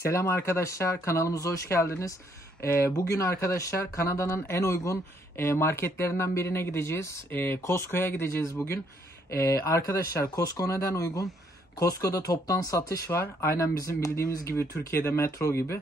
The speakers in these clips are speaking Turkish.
Selam arkadaşlar, kanalımıza hoş geldiniz. Ee, bugün arkadaşlar Kanada'nın en uygun e, marketlerinden birine gideceğiz. E, Costco'ya gideceğiz bugün. E, arkadaşlar Costco neden uygun? Costco'da toptan satış var. Aynen bizim bildiğimiz gibi Türkiye'de metro gibi.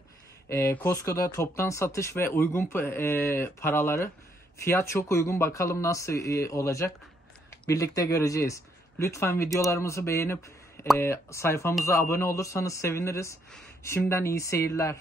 Costco'da toptan satış ve uygun e, paraları. Fiyat çok uygun. Bakalım nasıl e, olacak. Birlikte göreceğiz. Lütfen videolarımızı beğenip e, sayfamıza abone olursanız seviniriz. Şimdiden iyi seyirler.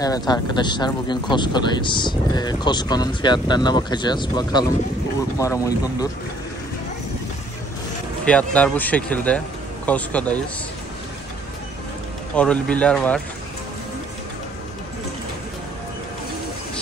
Evet arkadaşlar bugün Costco'dayız. Ee, Costco'nun fiyatlarına bakacağız. Bakalım umarım uygundur. Fiyatlar bu şekilde. Costco'dayız. Oral B'ler var.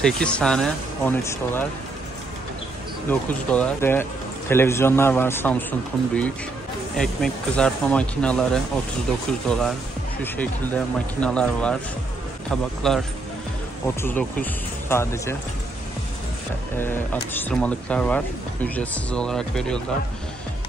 8 tane 13 dolar. 9 dolar ve televizyonlar var Samsung'un büyük. Ekmek kızartma makineleri 39 dolar. Şu şekilde makineler var. Tabaklar 39 sadece. Ee, atıştırmalıklar var. Ücretsiz olarak veriyorlar.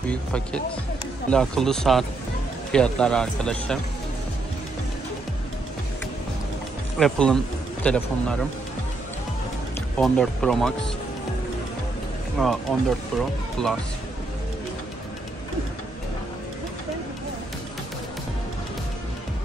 Büyük paket. Ve akıllı saat fiyatları arkadaşlar. Apple'ın telefonlarım. 14 Pro Max. Aa, 14 Pro Plus.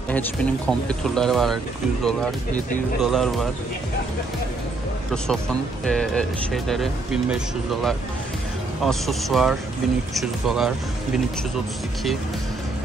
HP'nin kompütürleri var 100 dolar, 700 dolar var. Microsoft'un e, şeyleri 1500 dolar. Asus var 1300 dolar, 1332.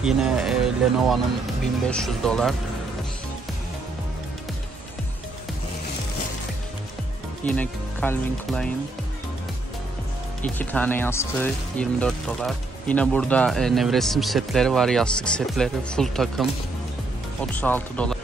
Yine e, Lenovo'nun 1500 dolar. Yine Calvin Klein iki tane yastığı 24 dolar. Yine burada e, nevresim setleri var, yastık setleri, full takım 36 dolar.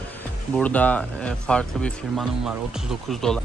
Burada e, farklı bir firmanın var 39 dolar.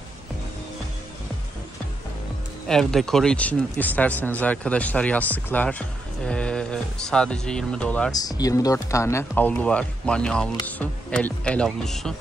Ev dekoru için isterseniz arkadaşlar yastıklar e, sadece 20 dolar. 24 tane havlu var, banyo havlusu, el, el havlusu.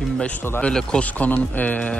25 dolar. Böyle Costco'nun e,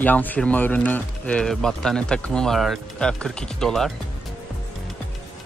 yan firma ürünü e, battaniye takımı var e, 42 dolar.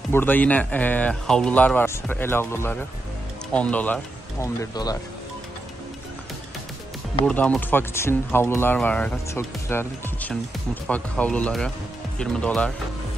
Burada yine e, havlular var. El havluları 10 dolar, 11 dolar. Burada mutfak için havlular var. Çok güzel. Kitchen mutfak havluları 20 dolar.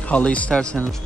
Halı isterseniz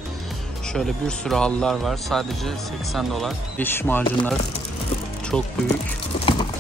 şöyle bir sürü halılar var. Sadece 80 dolar. Diş macunları çok büyük.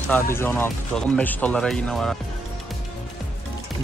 Sadece 16 dolar. 15 dolara yine var.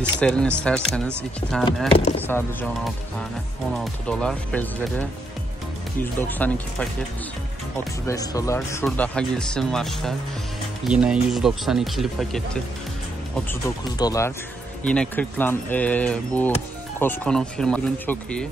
Listerin isterseniz iki tane sadece 16 tane 16 dolar. Bezleri 192 paket 35 dolar. Şurada Hagils'in var Yine 192'li paketi 39 dolar. Yine 40 lan e, bu Costco'nun firma ürün çok iyi.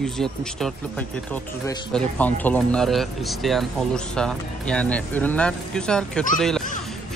174'lü paketi 35 lira pantolonları isteyen olursa yani ürünler güzel kötü değil.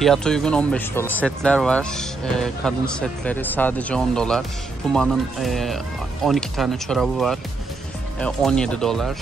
Fiyat uygun 15 dolar. Setler var. E, kadın setleri sadece 10 dolar. Puma'nın e, 12 tane çorabı var. E, 17 dolar.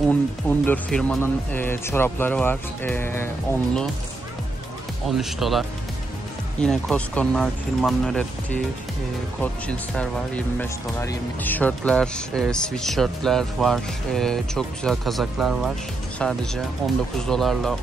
Un, Under firmanın e, çorapları var. E, 10'lu 13 dolar. Yine Costco'nun firmanın ürettiği e, kot cinsler var 25 dolar 20 tişörtler, e, sweatshirtler var. E, çok güzel kazaklar var. Sadece 19 dolarla 10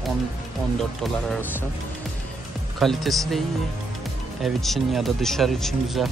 14 dolar arası. Kalitesi de iyi. Ev için ya da dışarı için güzel.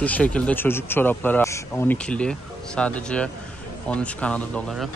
Şu şekilde çocuk çorapları 12'li. Sadece 13 Kanada doları.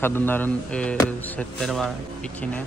Kadınların e, setleri var. Bikini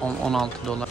10, 16 dolar.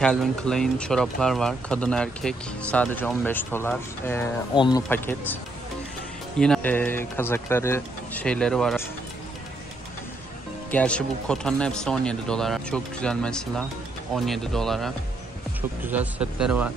Calvin Klein çoraplar var. Kadın erkek sadece 15 dolar. E, onlu paket. Yine e, kazakları şeyleri var. Gerçi bu kotanın hepsi 17 dolara. Çok güzel mesela. 17 dolara. Çok güzel setleri var.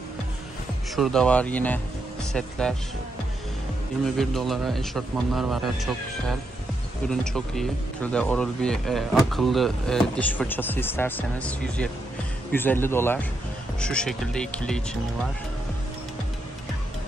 Şurada var yine setler. 21 dolara eşortmanlar var. Çok güzel. Ürün çok iyi. Şurada Oral bir e, akıllı e, diş fırçası isterseniz 170, 150 dolar. Şu şekilde ikili içinde var.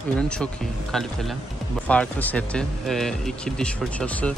Ürün çok iyi, kaliteli. Farklı seti, e, iki diş fırçası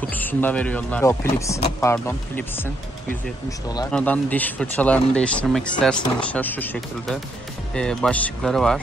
kutusunda veriyorlar. Yok Philips'in pardon Philips'in 170 dolar. Sonradan diş fırçalarını değiştirmek isterseniz şu şekilde e, başlıkları var.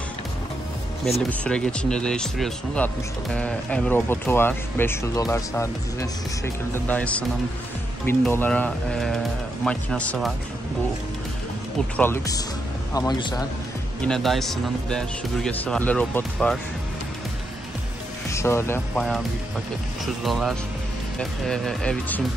Belli bir süre geçince değiştiriyorsunuz 60 dolar. Ee, ev robotu var 500 dolar sadece. Şu şekilde Dyson'ın 1000 dolara e, makinesi var. Bu ultra lüks ama güzel. Yine Dyson'ın de süpürgesi var. Robot var. Şöyle bayağı büyük paket 300 dolar. E, e, ev için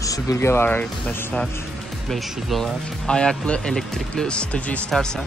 süpürge var arkadaşlar. 500 dolar. Ayaklı elektrikli ısıtıcı istersen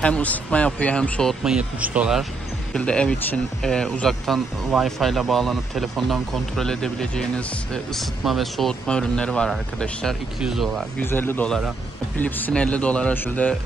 hem ısıtma yapıyor hem soğutma 70 dolar. şekilde ev için e, uzaktan Wi-Fi ile bağlanıp telefondan kontrol edebileceğiniz e, ısıtma ve soğutma ürünleri var arkadaşlar. 200 dolar, 150 dolara. Philips'in 50 dolara şöyle e,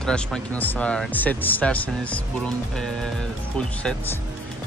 tıraş makinesi var. Set isterseniz burun e, full set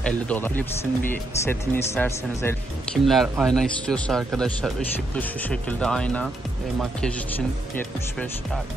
50 dolar. Philips'in bir setini isterseniz kimler ayna istiyorsa arkadaşlar ışıklı şu şekilde ayna e, makyaj için 75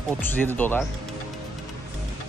37 dolar.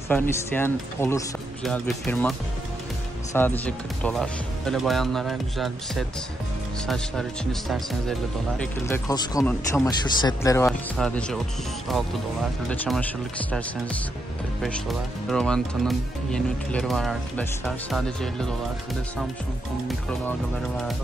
Fön isteyen olursa güzel bir firma. Sadece 40 dolar. Böyle bayanlara güzel bir set saçlar için isterseniz 50 dolar. Bu şekilde Costco'nun çamaşır setleri var. Sadece 36 dolar. Şöyle çamaşırlık isterseniz 45 dolar. Rovanta'nın yeni ütüleri var arkadaşlar. Sadece 50 dolar. Şöyle Samsung'un mikrodalgaları var.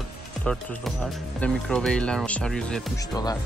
400 dolar. Bir de mikrowav'ler var. 170 dolar.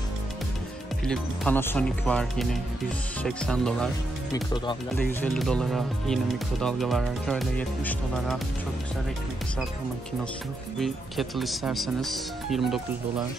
Panasonic var yine 180 dolar mikrodalga. Bir de 150 dolara yine mikrodalga var. Şöyle 70 dolara çok güzel ekmek kısaltma makinesi. Bir kettle isterseniz 29 dolar.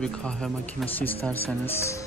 Bir kahve makinesi isterseniz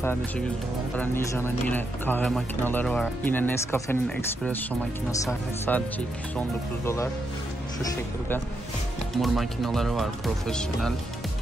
sadece 100 dolar. Nija'nın yine kahve makineleri var. Yine Nescafe'nin espresso makinesi. Sadece 219 dolar. Şu şekilde. Hamur makineleri var profesyonel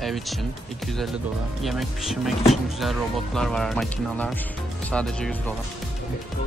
ev için 250 dolar. Yemek pişirmek için güzel robotlar var, makineler sadece 100 dolar.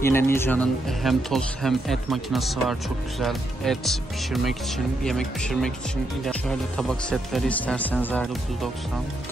Yine Nija'nın hem toz hem et makinesi var çok güzel. Et pişirmek için, yemek pişirmek için şöyle tabak setleri isterseniz 9.90.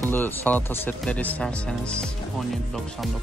Kılı salata setleri isterseniz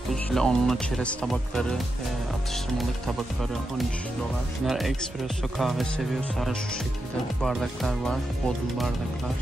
17.99. Şöyle onlu çerez tabakları, e, atıştırmalık tabakları 13 dolar. Bunlar espresso kahve seviyorsa şu şekilde bardaklar var. Bodrum bardaklar.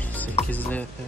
8'li e,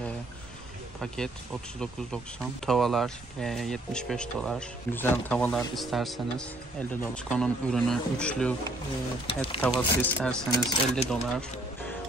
paket 39.90 tavalar e, 75 dolar. Güzel tavalar isterseniz 50 dolar. Sko'nun ürünü üçlü e, et tavası isterseniz 50 dolar.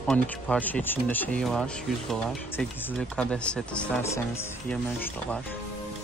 12 parça içinde şeyi var 100 dolar. 8'li kadeh set isterseniz 23 dolar.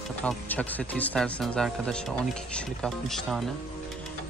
Çatal bıçak seti isterseniz arkadaşlar 12 kişilik 60 tane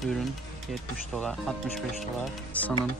ürün 70 dolar 65 dolar. Sanın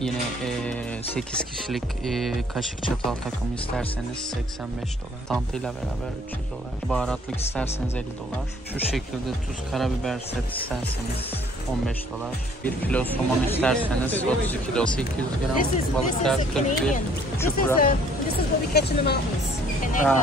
yine e, 8 kişilik e, kaşık çatal takımı isterseniz 85 dolar. Tantıyla beraber 300 dolar. Baharatlık isterseniz 50 dolar. Şu şekilde tuz karabiber set isterseniz 15 dolar. 1 kilo somon isterseniz 32 dolar 800 gram This is, balıklar this is a 41 Canadian. This is çupra a this is what we catch in the mountains.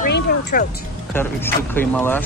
Rainbow trout. Kır üçlü kıymalar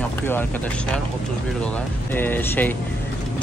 yapıyor arkadaşlar. 31 dolar. Ee, şey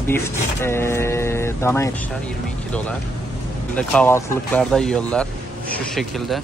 beef e, dana etler 22 dolar. De kahvaltılıklarda yiyorlar şu şekilde.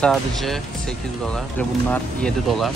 Sadece 8 dolar ve bunlar 7 dolar.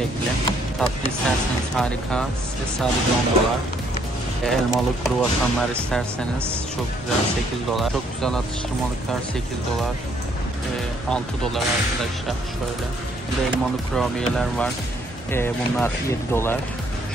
Ekli tatlı isterseniz harika. Size sadece 10 dolar. Elmalı kruvasanlar isterseniz çok güzel 8 dolar. Çok güzel atıştırmalıklar 8 dolar. E, 6 dolar arkadaşlar şöyle. Bir de elmalı kurabiyeler var. Bunlar 7 dolar.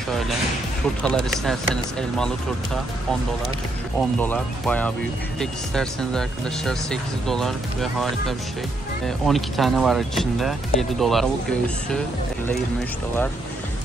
Şöyle turtalar isterseniz elmalı turta 10 dolar. 10 dolar bayağı büyük. Tek isterseniz arkadaşlar 8 dolar ve harika bir şey. E, 12 tane var içinde. 7 dolar. Tavuk göğüsü 23 dolar.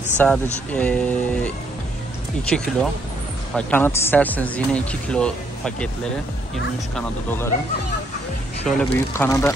Sadece e, 2 kilo. Kanat isterseniz yine 2 kilo paketleri. 23 Kanada doları. Şöyle büyük Kanada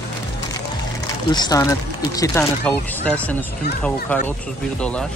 3 tane 2 tane tavuk isterseniz tüm tavuklar 31 dolar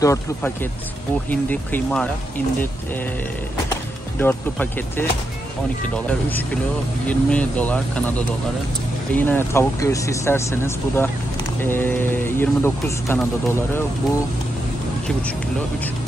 dörtlü paket. Bu hindi kıyma hindi e, dörtlü paketi 12 dolar 3 kilo 20 dolar Kanada doları. Ve yine tavuk göğsü isterseniz bu da e, 29 Kanada doları. Bu 2,5 kilo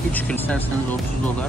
3, 3 kilo isterseniz 30 dolar.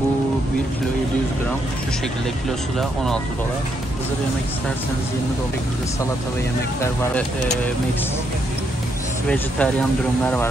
Bu 1 kilo 700 gram. Şu şekilde kilosu da 16 dolar. Hazır yemek isterseniz 20 dolar. Şekilde salata ve yemekler var. Ve e, mix vejetaryen dürümler var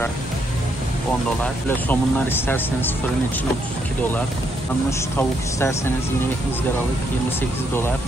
10 dolar. Böyle somunlar isterseniz fırın için 32 dolar. Yanmış tavuk isterseniz yine ızgaralık 28 dolar.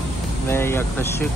Ve yaklaşık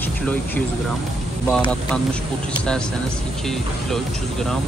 2 kilo 200 gram. Baharatlanmış but isterseniz 2 kilo 300 gram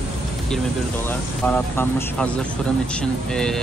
21 dolar. Baharatlanmış hazır fırın için e,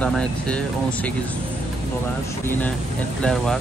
dana eti 18 dolar. Yine etler var.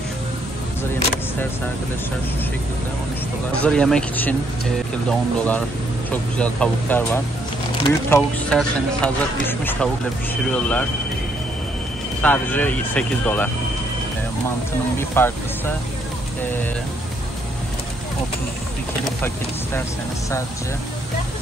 Hazır yemek isterse arkadaşlar şu şekilde 13 dolar. Hazır yemek için e, şekilde 10 dolar. Çok güzel tavuklar var. Büyük tavuk isterseniz hazır pişmiş tavukla pişiriyorlar. Sadece 8 dolar. E, mantının bir farklısı e, 32'li paket isterseniz sadece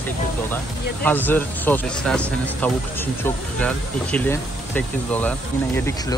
8 dolar. Hazır sos isterseniz tavuk için çok güzel. İkili 8 dolar. Yine 7 kilo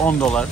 10 dolar.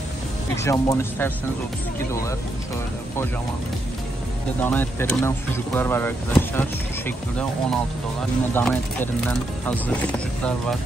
Bir jambon isterseniz 32 dolar. Şöyle kocaman. De dana etlerinden sucuklar var arkadaşlar. Şu şekilde 16 dolar. Yine dana etlerinden hazır sucuklar var.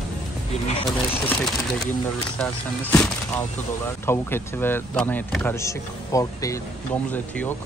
20 şöyle şu şekilde ginder isterseniz 6 dolar. Tavuk eti ve dana eti karışık. Pork değil, domuz eti yok.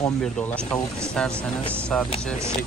11 dolar. Tavuk isterseniz sadece 8,5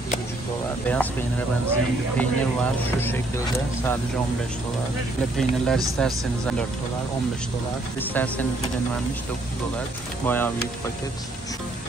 dolar. Beyaz peynire benzeyen bir peynir var. Şu şekilde sadece 15 dolar. Ve peynirler isterseniz 4 dolar, 15 dolar. İsterseniz dilimlenmiş 9 dolar. Bayağı büyük paket.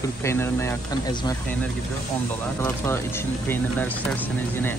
Türk peynirine yakın ezme peynir gibi 10 dolar. Salata için peynirler isterseniz yine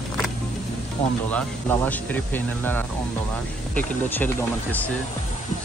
10 dolar. Lavaş kiri peynirler var 10 dolar. Bu şekilde çeri domatesi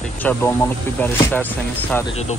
Tekrar dolmalık biber isterseniz sadece 9.90.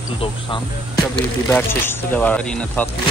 Tabii biber çeşidi de var. Yine tatlı.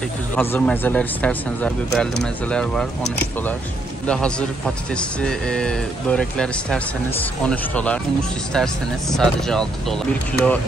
8 Hazır mezeler isterseniz biberli mezeler var 13 dolar. Bir de hazır patatesli e, börekler isterseniz 13 dolar. Humus isterseniz sadece 6 dolar. 1 kilo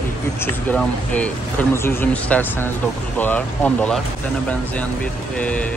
300 gram e, kırmızı üzüm isterseniz 9 dolar. 10 dolar. Dene benzeyen bir e,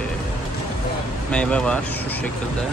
meyve var şu şekilde.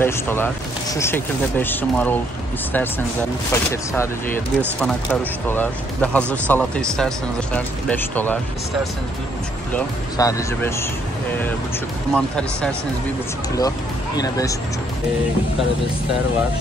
5 dolar. Şu şekilde beşli marul isterseniz bir paket sadece 7. Bir ıspanaklar 3 dolar. Bir hazır salata isterseniz 5 dolar. İsterseniz 1,5 kilo sadece 5 e, buçuk. Mantar isterseniz 1,5 kilo yine 5,5. E, karidesler var.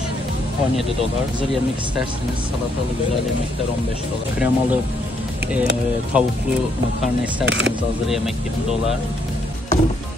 17 dolar. Hazır yemek isterseniz salatalı güzel yemekler 15 dolar. Kremalı e, tavuklu makarna isterseniz hazır yemek 20 dolar.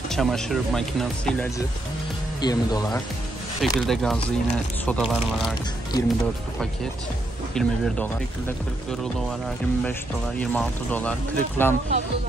Çamaşır makinesi ilacı 20 dolar. Şekilde gazlı yine sodalar var artık. 24 paket. 21 dolar. Bu şekilde kırıklı rulo var artık. 25 dolar, 26 dolar. Kırıklan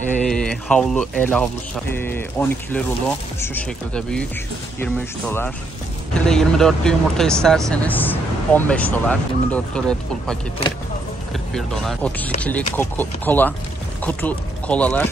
e, havlu, el havlusu. E, 12'li rulo. Şu şekilde büyük. 23 dolar. Bu şekilde 24'lü yumurta isterseniz 15 dolar. 24'lü Red Bull paketi 41 dolar. 32'li kola kutu kolalar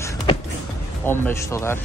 15 dolar.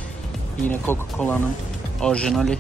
Yine Coca-Cola'nın orijinali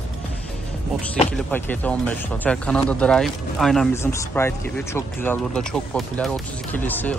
32'li paketi 15 dolar. Kanada Dry aynen bizim Sprite gibi çok güzel burada çok popüler. 32'lisi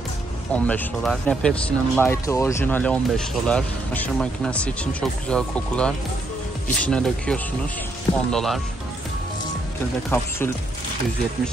15 dolar. Yine Pepsi'nin Light'ı orijinali 15 dolar. Aşırı makinesi için çok güzel kokular. İçine döküyorsunuz 10 dolar. Şekilde kapsül 170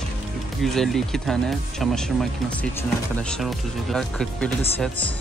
152 tane çamaşır makinesi için arkadaşlar 37 41'li set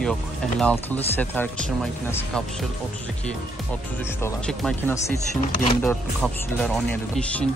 Yok 56'lı set arkadaşlar makinesi kapsül 32 33 dolar. Çık makinesi için 24'lü kapsüller 17 dolar. İşin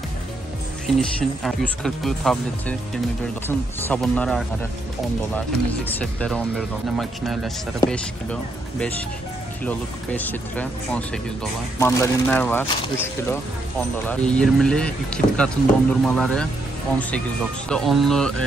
Finish'in 140'lı tableti 21 dolar. Tüm sabunları arkarı 10 dolar. Temizlik setleri 11 dolar. Makine ilaçları 5 kilo 5 kiloluk 5 litre 18 dolar. Mandalinler var 3 kilo 10 dolar. 20'li 2 katın dondurmaları 18.90. 10'lu e,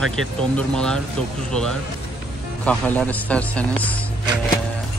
paket dondurmalar 9 dolar. Kahveler isterseniz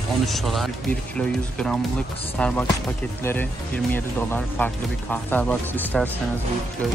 e, 13 dolar. 1 kilo 100 gramlık Starbucks paketleri 27 dolar. Farklı bir kahve. Starbucks isterseniz 1 kilo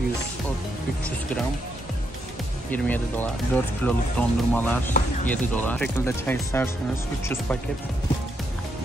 100 300 gram 27 dolar. 4 kiloluk dondurmalar 7 dolar. Bu şekilde çay isterseniz 300 paket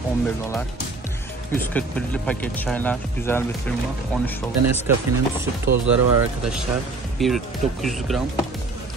11 dolar. 141'li paket çaylar güzel bir firma 13 dolar. Nescafe'nin süt tozları var arkadaşlar. 1 900 gram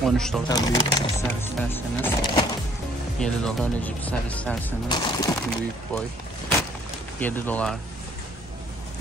13 dolar. Büyük cipsler isterseniz 7 dolar. Böyle cipsler isterseniz büyük boy 7 dolar.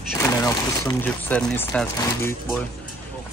Şöyle kısım cipslerini isterseniz büyük boy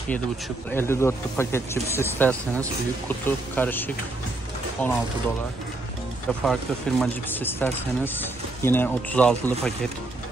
7,5 54'lü paket cips isterseniz büyük kutu karışık 16 dolar. Ve farklı firma cips isterseniz yine 36'lı paket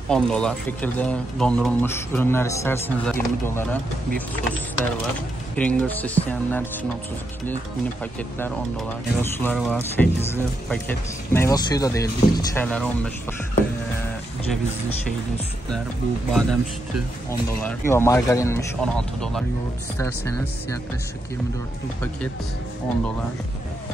10 dolar. Şekilde dondurulmuş ürünler isterseniz 20 dolara bir sosisler var. Pringles isteyenler için 32'li mini paketler 10 dolar. Meyve suları var 8'li paket. Meyve suyu da değil bitki çayları 15 dolar. Ee, cevizli şeyli sütler. Bu badem sütü 10 dolar. Yo margarinmiş 16 dolar. Yoğurt isterseniz yaklaşık 24'lü paket 10 dolar.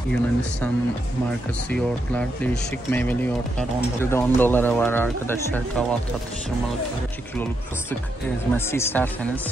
Yunanistan'ın markası yoğurtlar, değişik meyveli yoğurtlar 10 dolar. 10 dolara var arkadaşlar. Kahvaltı atıştırmalıkları 2 kiloluk fıstık ezmesi isterseniz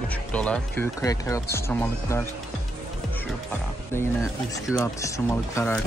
8,5 dolar. Kiwi cracker atıştırmalıklar şu para. Ve yine bisküvi atıştırmalıklar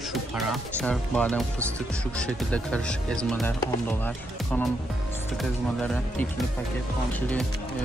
şu para. Şarap, badem, fıstık şu şekilde karışık ezmeler 10 dolar. Sonun fıstık ezmeleri ikili paket 10 kili e,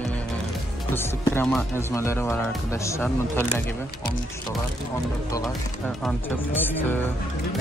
fıstık krema ezmeleri var arkadaşlar. Nutella gibi 13 dolar, 14 dolar. E, Antep fıstığı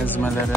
ezmeleri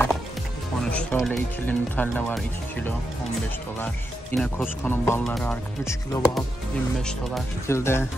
13 böyle ikili Nutella var 2 kilo 15 dolar. Yine Costco'nun balları arka 3 kilo bal 25 dolar. Şekilde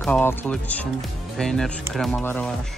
kahvaltılık için peynir kremaları var.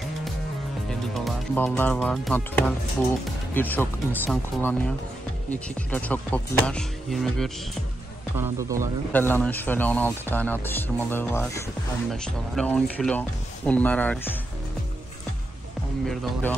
7 dolar. Ballar var. Natural. Bu birçok insan kullanıyor. 2 kilo çok popüler. 21 Kanada doları. Tella'nın şöyle 16 tane atıştırmalığı var. 15 dolar. Ve 10 kilo unlar hariç. 11 dolar.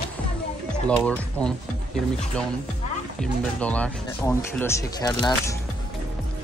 Flour 10. 20 kilo un. 21 dolar. 10 kilo şekerler.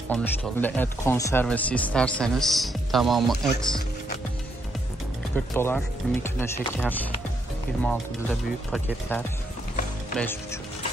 13 dolar. Ve et konservesi isterseniz tamamı et. 40 dolar. 20 kilo şeker. 26 dilde büyük paketler. 5,5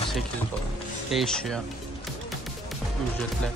8 dolar. Değişiyor. Ücretler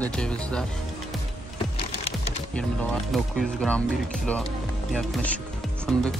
de cevizler. 20 dolar. 900 gram 1 kilo yaklaşık fındık.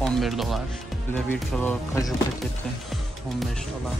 11 dolar. Bir de 1 kilo kaju paketi. 15 dolar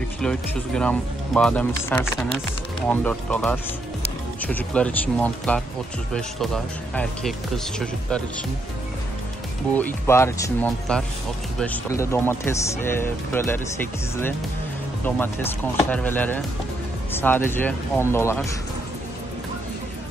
1 kilo 300 gram badem isterseniz 14 dolar çocuklar için montlar 35 dolar erkek kız çocuklar için bu ilkbahar için montlar 35 dolar. Domates e, püreleri 8'li. Domates konserveleri sadece 10 dolar.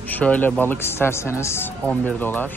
Şöyle balık isterseniz 11 dolar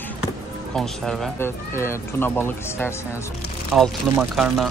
konserve. E, tuna balık isterseniz altılı makarna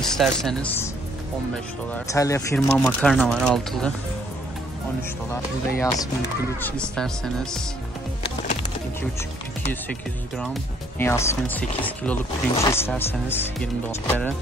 isterseniz 15 dolar. İtalya firma makarna var altılı. 13 dolar. Bir de yasmin piliç isterseniz 2,5 2-800 gram. Yasmin 8 kiloluk pirinç isterseniz 20 dolar.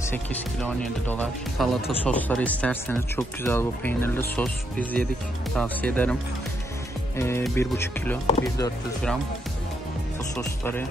8 kilo 17 dolar. Salata sosları isterseniz çok güzel bu peynirli sos. Biz yedik tavsiye ederim. Ee, 1,5 kilo 1400 gram bu sosları.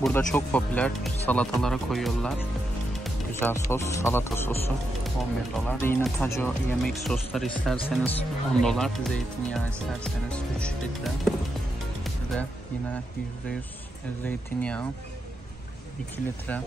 Burada çok popüler salatalara koyuyorlar güzel sos salata sosu 11 dolar. Yine taco yemek sosları isterseniz 10 dolar. Zeytinyağı isterseniz 3 litre. De yine %100 zeytinyağı 2 litre.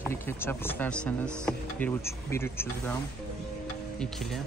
İkili ketçap isterseniz 1,5 1300 gram ikili.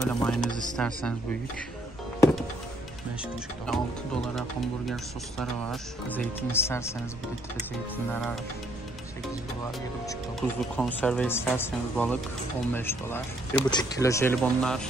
Böyle mayonez isterseniz büyük. 5,5 dolar. 6 dolara hamburger sosları var. Zeytin isterseniz 1 litre zeytinler var. 8 dolar 7,5 dolar tuzlu konserve isterseniz balık 15 dolar. 1,5 kilo jelibonlar.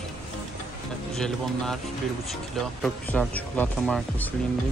Jelibonlar 1,5 kilo. Çok güzel çikolata markası Lindy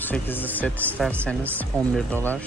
8'li set isterseniz 11 dolar.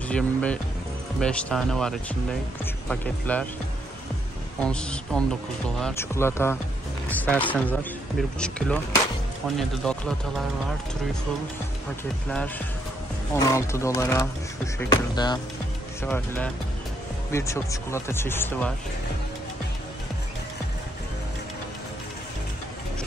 125 tane var içinde küçük paketler. 19 dolar. Çikolata isterseniz 1,5 kilo. 17 dolar. Çikolatalar var trüffle paketler 16 dolara şu şekilde şöyle birçok çikolata çeşidi var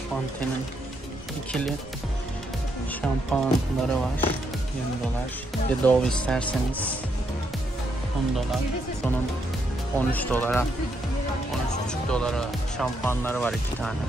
Pantene'in ikili şampuanları var 20 dolar. Bir Dove isterseniz 10 dolar. Sonun 13 dolara 13,5 dolara şampuanları var iki tane.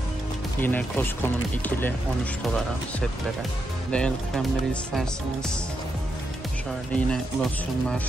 Yine Costco'nun ikili 13 dolara setlere. Bir kremleri isterseniz şöyle yine losyonlar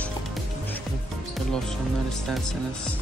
işte losyonlar isterseniz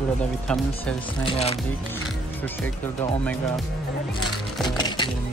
burada vitamin serisine geldik. Şu şekilde omega 22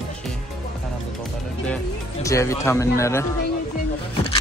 Kanada doları ve C vitaminleri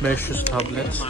500 tablet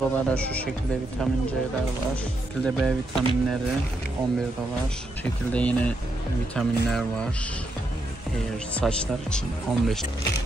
dolara şu şekilde vitamin C'ler var. Bu şekilde B vitaminleri 11 dolar. Bu şekilde yine vitaminler var. Hair saçlar için 15 dolar.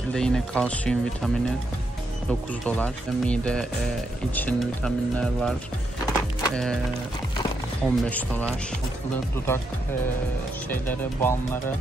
Şekilde yine kalsiyum vitamini 9 dolar. Mide e, için vitaminler var. E, 15 dolar. Altılı dudak e, şeyleri, balmları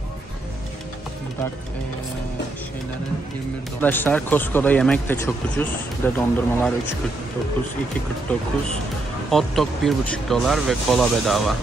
dudak e, şeyleri 21 dolar. Arkadaşlar Costco'da yemek de çok ucuz. De dondurmalar 3.49, 2.49. Hot dog 1.5 dolar ve kola bedava.